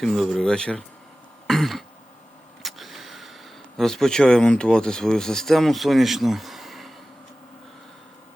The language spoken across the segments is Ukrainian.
Всім добрий вечір. Розпочав я монтувати свою систему сонячну.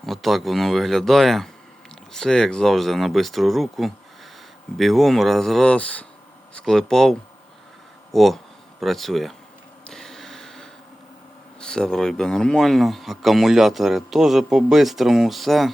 Отак воно виглядає. Все як завжди на бистру руку. Бігом, раз-раз, склепав. О, працює. Все вроді нормально. Акумулятори теж по-бистрому, все.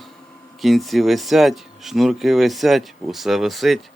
Кінці висять, шнурки висять, усе висить.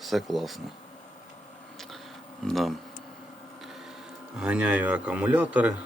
Все класно. Да. Ганяю акумулятори.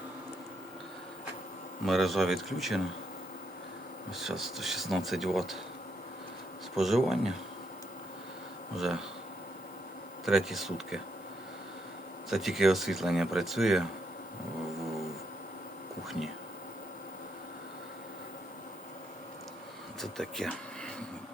Мережа відключена. Ось зараз 116 Вт споживання. Вже треті сутки. Це тільки освітлення працює в кухні. Це таке.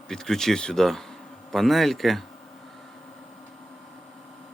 Підключив сюди панельки.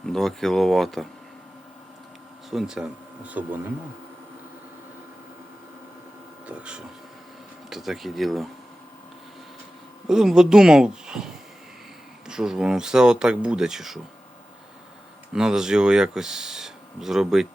2 кВт. Сонця особо нема. Так що, то таке діло. Потім подумав, що ж воно, все отак буде чи що. Надо ж його якось зробити.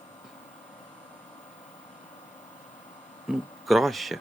Ну, краще.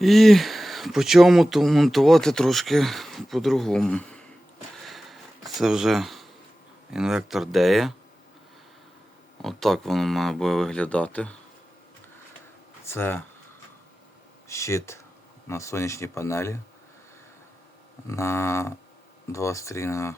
І почав монту- монтувати трошки по-другому. Це вже інвектор Дея. Отак воно має буде виглядати. Це щит на сонячній панелі. На два стріна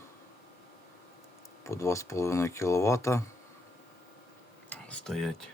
по 2,5 кВт. Стоять.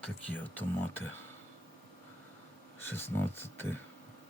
Такі автомати 16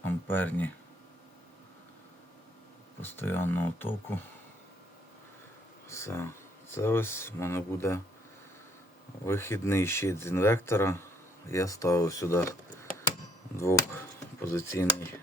амперні постоянного току. Все. Це ось в мене буде вихідний щит з інвектора. Я ставив сюди двохпозиційний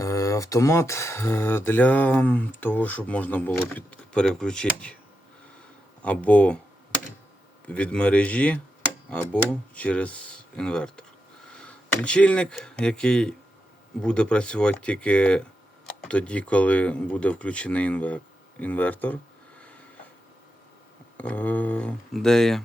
е, автомат е, для того, щоб можна було переключити або від мережі, або через інвертор. Лічильник, який буде працювати тільки тоді, коли буде включений інве- інвертор. Е, Де є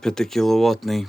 5 кВт.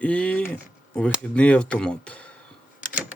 І вихідний автомат.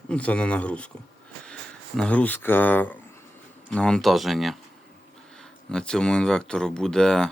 Ну, це не нагрузку. Нагрузка навантаження на цьому інвектору буде.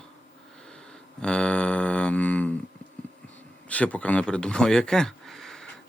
Ем, ще поки не придумав яке.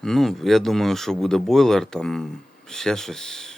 Ну, я думаю, що буде бойлер, там ще щось.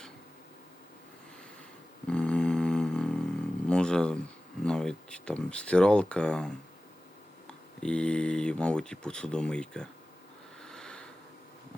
Може навіть там стиралка і, мабуть, і посудомийка.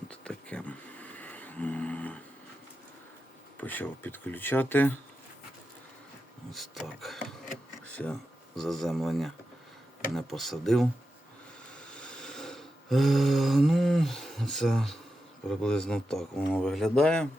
От таке. Почав підключати. Ось так. Все заземлення не посадив. Е, ну, це приблизно так воно виглядає.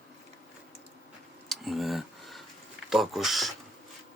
Е, також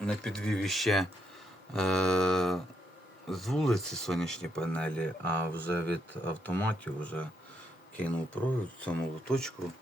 не підвів іще е, з вулиці сонячні панелі, а вже від автоматів вже кинув провід в цьому лоточку.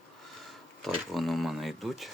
Так вони в мене йдуть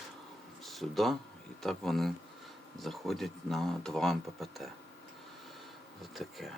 сюди і так вони заходять на 2 МППТ. Ось таке.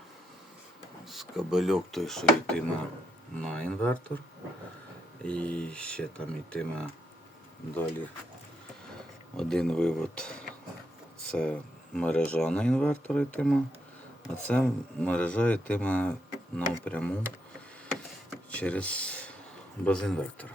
З кабельок той, що йтиме на інвертор. І ще там йтиме далі один вивод. Це мережа на інвертор йтиме, а це мережа йтиме напряму через без інвертора.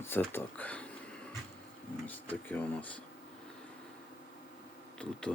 Оце так. Ось таке у нас тут.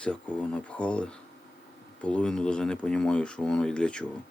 Всякого напхали. Половину навіть не розумію, що воно і для чого.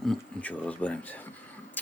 Ну, нічого, розберемося.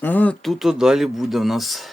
А тут далі буде в нас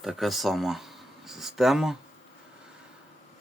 така сама система.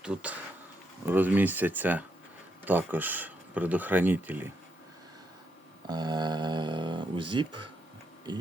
Тут розмістяться також предохранителі е, УЗІП і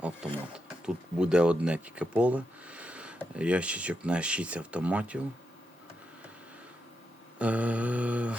автомат. Тут буде одне тільки поле, ящичок на 6 автоматів. Е,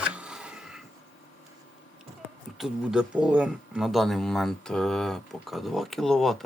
тут буде поле. На даний момент е, поки 2 кВт.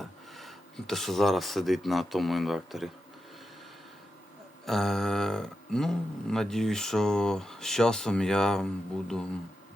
Те, що зараз сидить на тому інверторі. Е, ну, надіюсь, що з часом я буду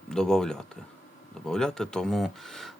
додавати. Добавляти, тому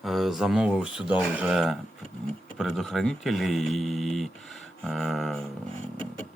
е, замовив сюди вже предохранителі і е,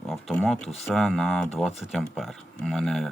автомат усе на 20 ампер. У мене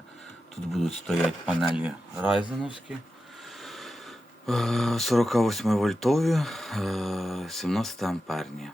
тут будуть стояти панелі Райзеновські. е, 48 вольтові, е, 17 амперні.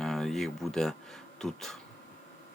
Е, Їх буде тут.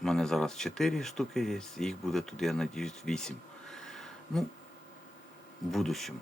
У мене зараз 4 штуки є, їх буде тут, я надіюсь, 8. Ну, в будущому,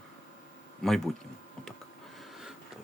в майбутньому. Отак.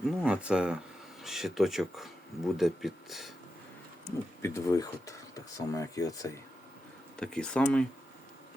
Ну, а це щиточок буде під, ну, під виход, так само, як і оцей. Такий самий.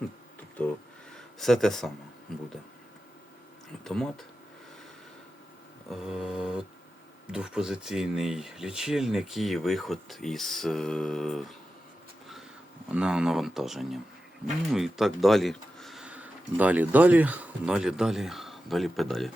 Ну, Тобто все те саме буде. Автомат. Е, Двохпозиційний лічильник і виход із е, на навантаження. Ну і так далі. Далі, далі, далі, далі, далі педалі.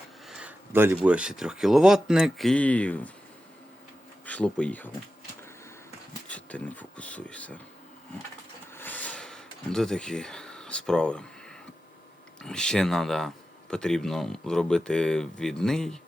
Далі буде ще 3 кВт і пішло поїхало. Чи ти не фокусуєшся? Де такі справи? Ще треба, потрібно зробити відний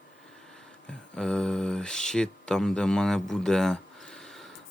е, щит, там, де в мене буде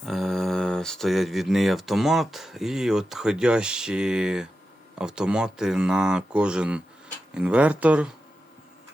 е, стоять відний автомат і от ходящі автомати на кожен інвертор.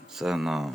Це на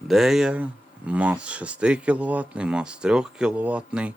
Дея, МАЗ 6 кВт, МАЗ 3 кВт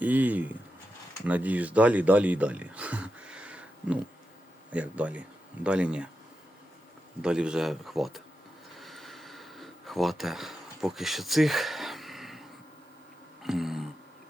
і надіюсь далі, далі і далі. Ну, як далі? Далі ні. Далі вже хватить. Хватить поки що цих.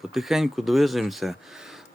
Потихеньку движемося.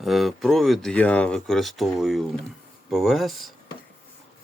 Е, Провід я використовую ПВС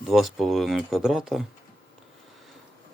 2,5 квадрата.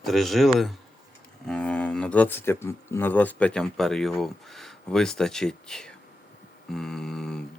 Три жили. Е, На, 20, на 25 ампер його вистачить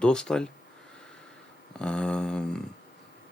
досталь. Е,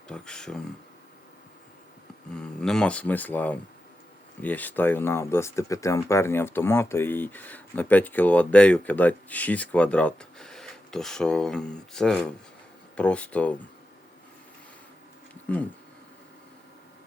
Так що нема смисла, я вважаю, на 25 амперні автомати і на 5 кВт дею кидати 6 квадрат. То що це просто ну,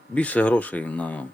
більше грошей на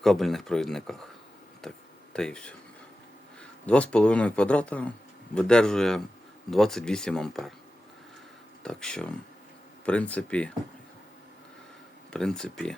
кабельних провідниках. Так, та і все. 2,5 квадрата видержує 28 ампер. Так що, в принципі, в принципі,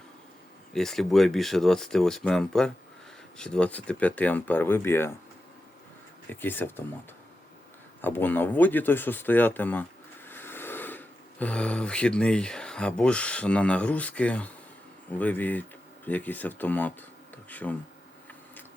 якщо буде більше 28 ампер чи 25 ампер, виб'є якийсь автомат. Або на вводі той, що стоятиме е, вхідний, або ж на нагрузки виб'є якийсь автомат. Так що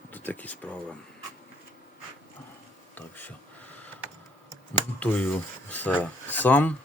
тут такі справи. Так що монтую все сам.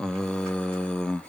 Е,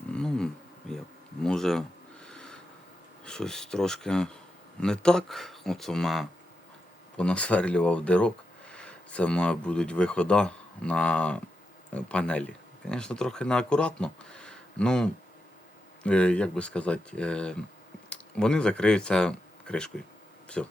ну, як, може, щось трошки не так. Оце мене понасверлював дирок. Це в мене будуть виходи на панелі. Звісно, трохи неакуратно. Ну, е, як би сказати, е, вони закриються кришкою. Все.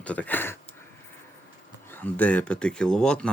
Оце таке. Де 5 кВт.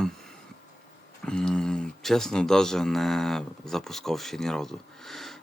Чесно, навіть не запускав ще ні разу.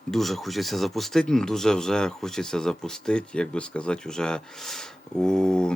Дуже хочеться запустити, ну, дуже вже хочеться запустити, як би сказати, вже у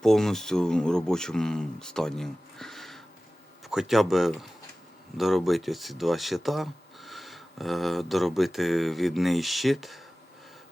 повністю робочому стані. Хоча б доробити оці два щита, е, доробити відний щит,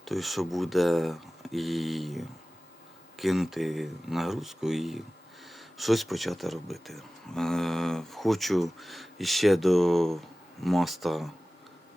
той, що буде, і кинути нагрузку і щось почати робити. Е, Хочу іще до маста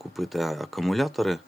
купити акумулятори.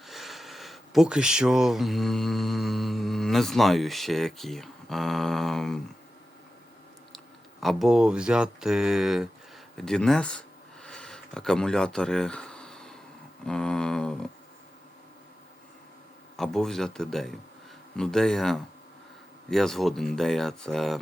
Поки що не знаю ще які. Або взяти Дінес акумулятори, або взяти Дею. Ну, Дея, я згоден, Дея це,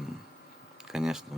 звісно,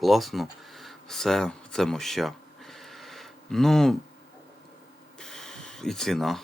класно. Все, це моща. Ну, і ціна.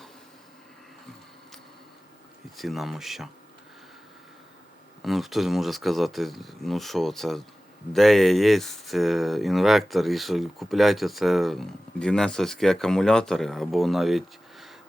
І ціна моща. Ну, хтось може сказати, ну що це, де є інвектор, і що купляють оце дінесовські акумулятори, або навіть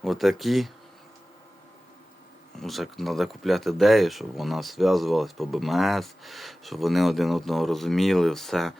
отакі. Вже треба купляти деї, щоб вона зв'язувалась по БМС, щоб вони один одного розуміли, все.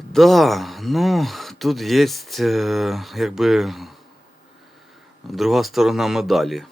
Да, ну тут є е, якби друга сторона медалі.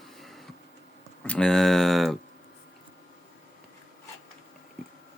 Е,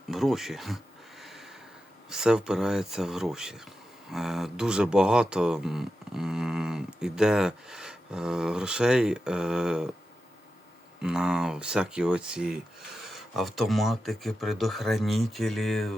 гроші. Все впирається в гроші. Е, дуже багато м, іде е, грошей е, на всякі оці автоматики, предохранителі,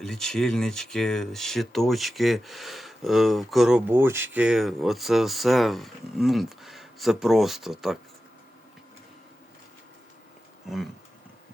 лічильнички, щиточки, коробочки. Оце все, ну, це просто так.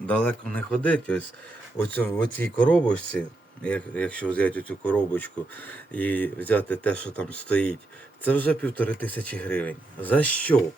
Далеко не ходить. Ось в оцій коробочці, як, якщо взяти цю коробочку і взяти те, що там стоїть, це вже півтори тисячі гривень. За що?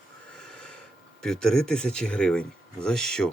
Півтори тисячі гривень. За що?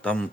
Там,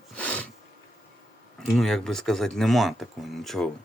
ну як би сказати, нема такого нічого.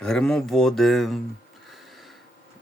Гермоводи,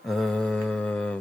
е,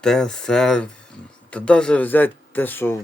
те, все. Та навіть взяти те, що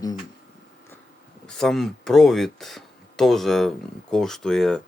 сам провід теж коштує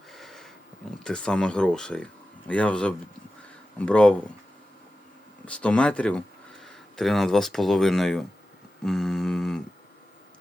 тих самих грошей. Я вже брав 100 метрів 3 на 2,5.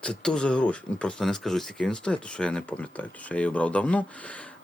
Це теж гроші. Ну, Просто не скажу, скільки він стоїть, тому що я не пам'ятаю, тому що я його брав давно.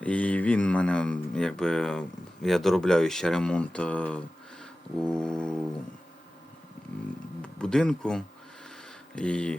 І він мене, якби, я доробляю ще ремонт е, у будинку. І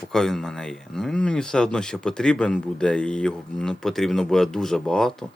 поки він в мене є. Ну він мені все одно ще потрібен буде, і його ну, потрібно буде дуже багато.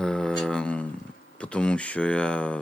Е, тому що я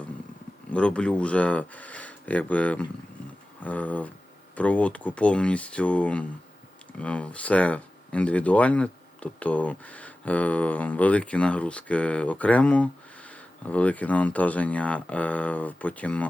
роблю вже якби е, проводку повністю е, все індивідуальне, тобто е, великі нагрузки окремо, велике навантаження, е, потім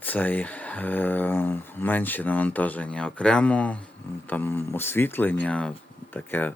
цей менше навантаження окремо, там освітлення, таке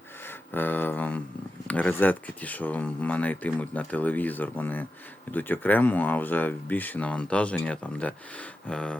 розетки, ті, що в мене йтимуть на телевізор, вони йдуть окремо, а вже більші навантаження, там, де е,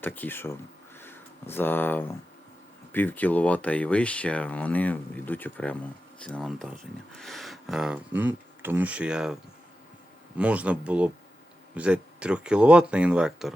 такі, що за пів кіловата і вище, вони йдуть окремо, ці навантаження. Е, ну, тому що я можна було взяти 3 кВт інвектор,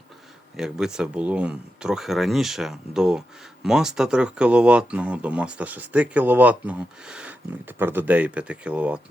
якби це було трохи раніше до маста 3 кВт, до маста 6 кВт, ну і тепер до DEI 5 кВт.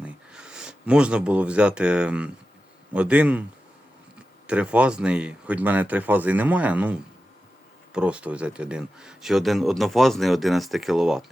Можна було взяти один трифазний, хоч в мене трифази немає, ну просто взяти один. Чи один однофазний 11 кВт.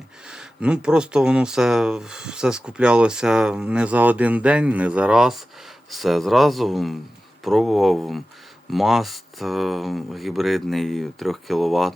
Ну просто воно все, все скуплялося не за один день, не за раз. Все зразу пробував маст е, гібридний 3 кВт.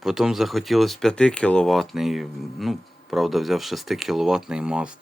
Потім захотілося 5 кВт. Ну, правда, взяв 6 кВт маст.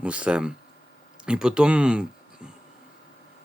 Усе. І потім,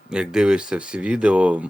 як дивишся всі відео,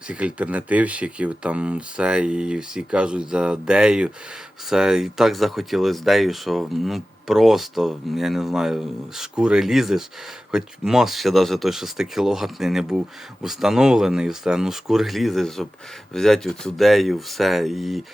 всіх альтернативщиків, там все, і всі кажуть за дею, все, і так захотілося дею, що ну просто, я не знаю, шкури лізеш, хоч мост ще навіть той 6 кВт не був установлений, все, ну шкури лізеш, щоб взяти цю дею, все, і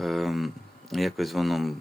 ем, якось воно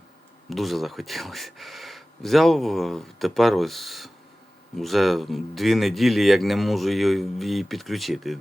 дуже захотілося. Взяв, е, тепер ось вже дві неділі, як не можу її підключити.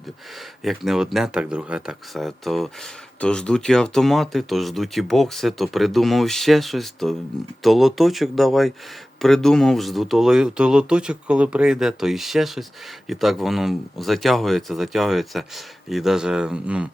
Як не одне, так друге, так все. То, то ждуть і автомати, то ждуть і бокси, то придумав ще щось, то, то лоточок давай придумав, жду то, то лоточок, коли прийде, то іще щось. І так воно затягується, затягується. І навіть ну,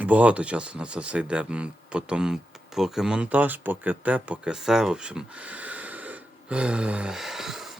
багато часу на це все йде. Потім поки монтаж, поки те, поки все. В общем.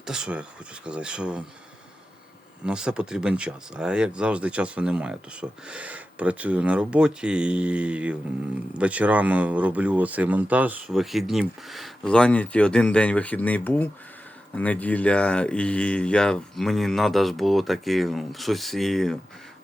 Та що я хочу сказати, що на все потрібен час. А як завжди часу немає, то що працюю на роботі і вечорами роблю оцей монтаж. Вихідні зайняті, один день вихідний був. неділя, і я, мені треба ж було таки ну, щось і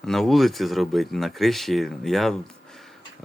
на вулиці зробити, на криші. Я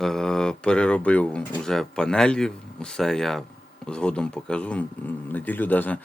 е, переробив вже панелі, все я згодом покажу. Неділю даже,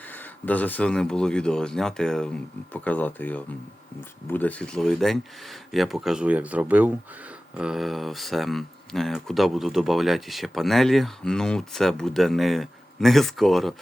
даже сил не було відео зняти, показати його. Буде світловий день, я покажу, як зробив е, все. Е, Куди буду додавати ще панелі. Ну, це буде не, не скоро.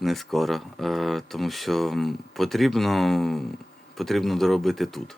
Не скоро. Е, тому що потрібно, потрібно доробити тут.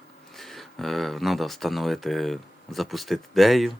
Треба встановити, запустити дею,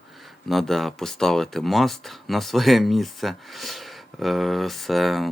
треба поставити маст на своє місце. Е, Це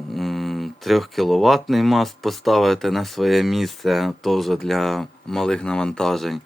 3 кВт маст поставити на своє місце, теж для малих навантажень.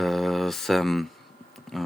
Е, Це, е,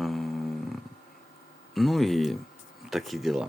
ну і такі діла.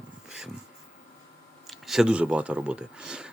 Ще дуже багато роботи.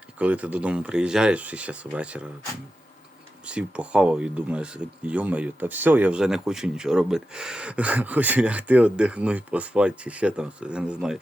І коли ти додому приїжджаєш, 6 часу вечора, сів похавав і думаєш, йомаю, та все, я вже не хочу нічого робити. Хочу лягти, віддихнути, поспати, чи ще там, щось, я не знаю.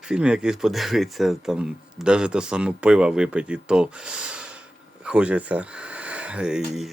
Фільм якийсь подивитися, там, навіть те саме пиво випити, і то хочеться. І,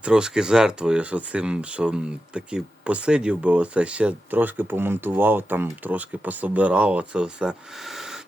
трошки жертвуєш оцим, що м, таки посидів би оце, ще трошки помонтував, там, трошки пособирав оце все.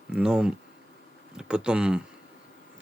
Ну, потім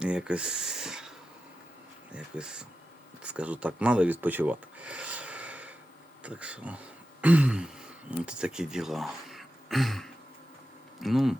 якось, якось, скажу так, треба відпочивати. Так що, це такі діла. Ну,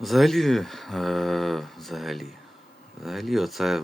взагалі, е, взагалі, взагалі, оце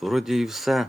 вроді і все.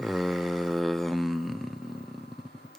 Ем,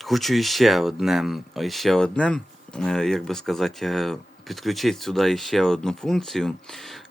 Хочу іще одне, іще одне, е, як би сказати, е, підключити сюди іще одну функцію.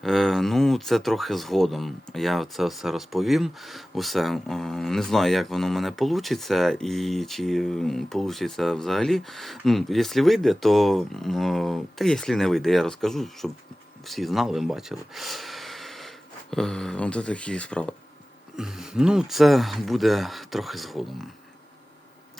Е, Ну, це трохи згодом. Я це все розповім. Усе. Е, Не знаю, як воно в мене вийде і чи вийде взагалі. Ну, якщо вийде, то е, та якщо не вийде, я розкажу, щоб всі знали, бачили. Е, От такі справи. Ну, це буде трохи згодом.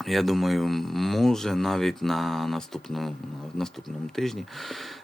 Я думаю, може навіть на, наступну, на наступному тижні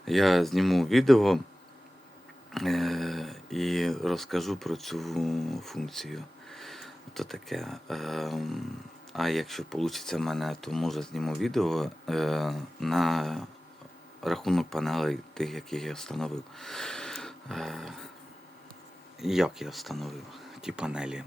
я зніму відео е, і розкажу про цю функцію. То таке. Е, а якщо вийде в мене, то може зніму відео е, на рахунок панелей тих, яких я встановив. Як я встановив ті панелі.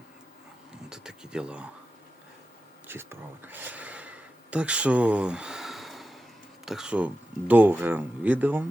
Це такі діла. Чи справи. Так що, так що довге відео.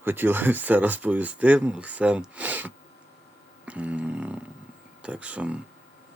Хотіла все розповісти, все. Так що,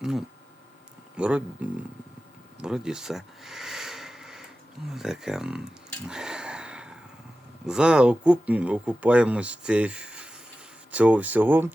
ну, вроді, вроді все. Таке. За окуп, окупаємость цієї- цього всього.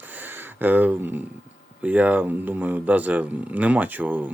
Я думаю, навіть нема чого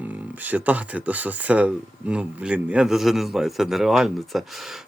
вважати, то що це, ну, блін, я навіть не знаю, це нереально. Це,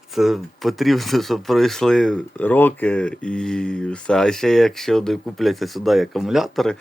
це потрібно, щоб пройшли роки і все. А ще якщо докупляться сюди акумулятори,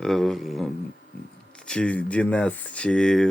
е, чи Дінес, чи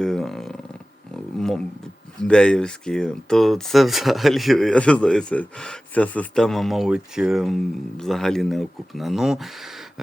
Деївські, то це взагалі, я не знаю, це, ця система, мабуть, ем, взагалі не окупна. Ну,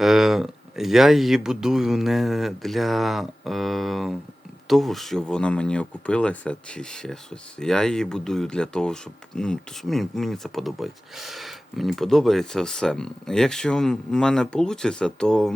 е, я її будую не для е, того, щоб вона мені окупилася, чи ще щось. Я її будую для того, щоб. Ну, то що мені, мені це подобається. Мені подобається все. Якщо в мене вийде, то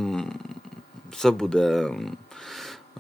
все буде.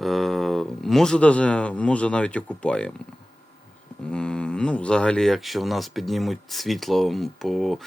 Е, може, навіть окупаємо. Ну, взагалі, якщо в нас піднімуть світло по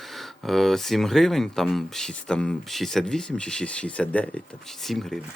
е, 7 гривень, там, 6, там 68 чи 6,69, там, чи 7 гривень,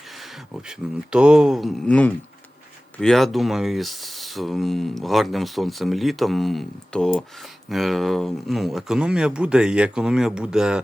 в общем, то ну, я думаю, із гарним сонцем літом, то е, ну, економія буде, і економія буде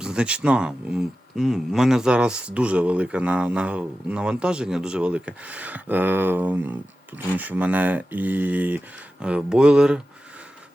значна. М, Ну, мене зараз дуже велике на, на, навантаження, дуже велике. Е, тому що в мене і е, бойлер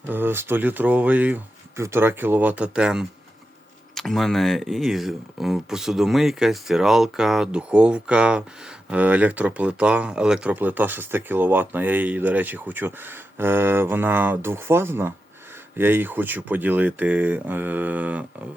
е, 100-літровий, 1,5 кВт тен. У мене і е, посудомийка, стиралка, духовка, е, електроплита. Електроплита 6 кВт. Я її, до речі, хочу. е, Вона двохфазна. Я її хочу поділити е,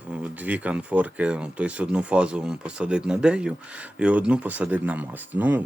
в дві конфорки, ну, тобто одну фазу посадити на дею і одну посадити на маст. Ну, е,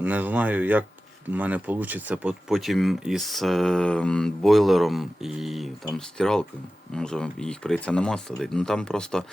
не знаю, як в мене вийде потім із е, бойлером і там стиралкою. Може, їх прийдеться на маст садити. Ну там просто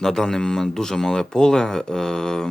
на даний момент дуже мале поле. Е,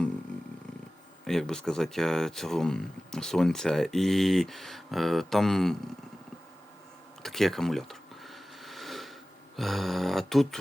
як би сказати, е, цього сонця, і е, там такий акумулятор. Е, а тут,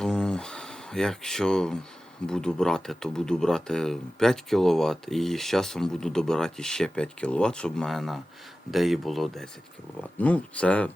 якщо буду брати, то буду брати 5 кВт і з часом буду добирати ще 5 кВт, щоб в мене на деї було 10 кВт. Ну, це,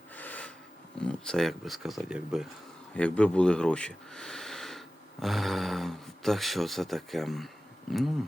ну, це як би сказати, якби, якби були гроші. Е, так що це таке. Ну,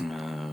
е,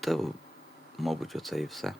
та, мабуть, оце і все.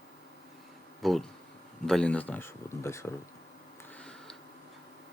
Бо далі не знаю, що буду далі робити.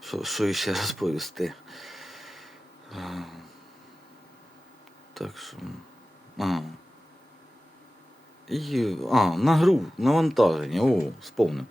Що, що ще розповісти. Так що. А. І, а, на гру, навантаження. О, сповнив.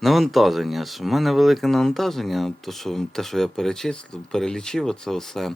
Навантаження. У мене велике навантаження, то що, те, що я перечислив, перелічив, це все.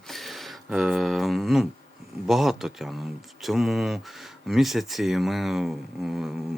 Е, ну, багато тягну. В цьому місяці ми, в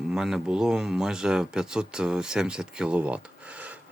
мене було майже 570 кВт.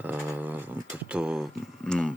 Е, тобто, ну,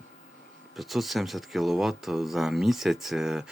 570 кВт за місяць, е,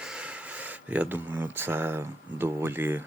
я думаю, це доволі,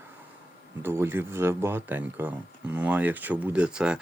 доволі вже багатенько. Ну а якщо буде це,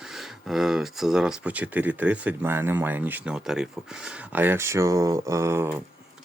е, це зараз по 4,30, в мене немає нічного тарифу. А якщо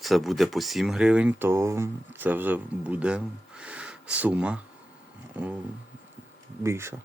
це буде по 7 гривень, то це вже буде сума більша.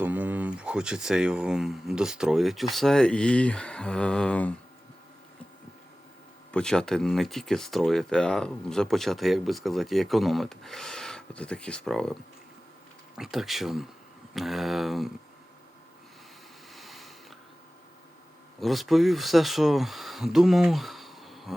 Тому хочеться його достроїти усе і е, почати не тільки строїти, а вже почати, як би сказати, і економити. Це такі справи. Так що е, розповів все, що думав.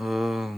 Е,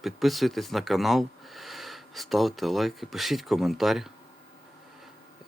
підписуйтесь на канал, ставте лайки, пишіть коментар.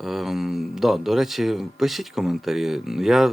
Ем, да, до речі, пишіть коментарі. Я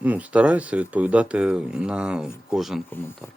ну, стараюся відповідати на кожен коментар.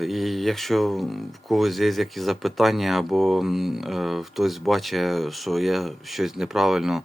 Е, і якщо в когось є якісь запитання, або е, хтось бачить, що я щось неправильно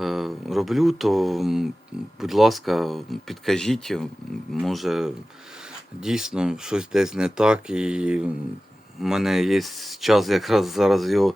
е, роблю, то, будь ласка, підкажіть, може дійсно щось десь не так, і в мене є час якраз зараз його.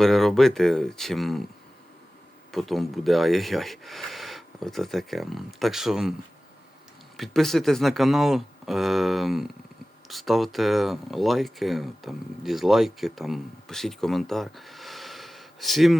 Переробити, чим потім буде ай-яй-яй. Оце таке. Так що підписуйтесь на канал, е, ставте лайки, там, дізлайки, там, пишіть коментар. Всім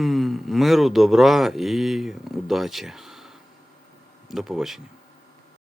миру, добра і удачі. До побачення.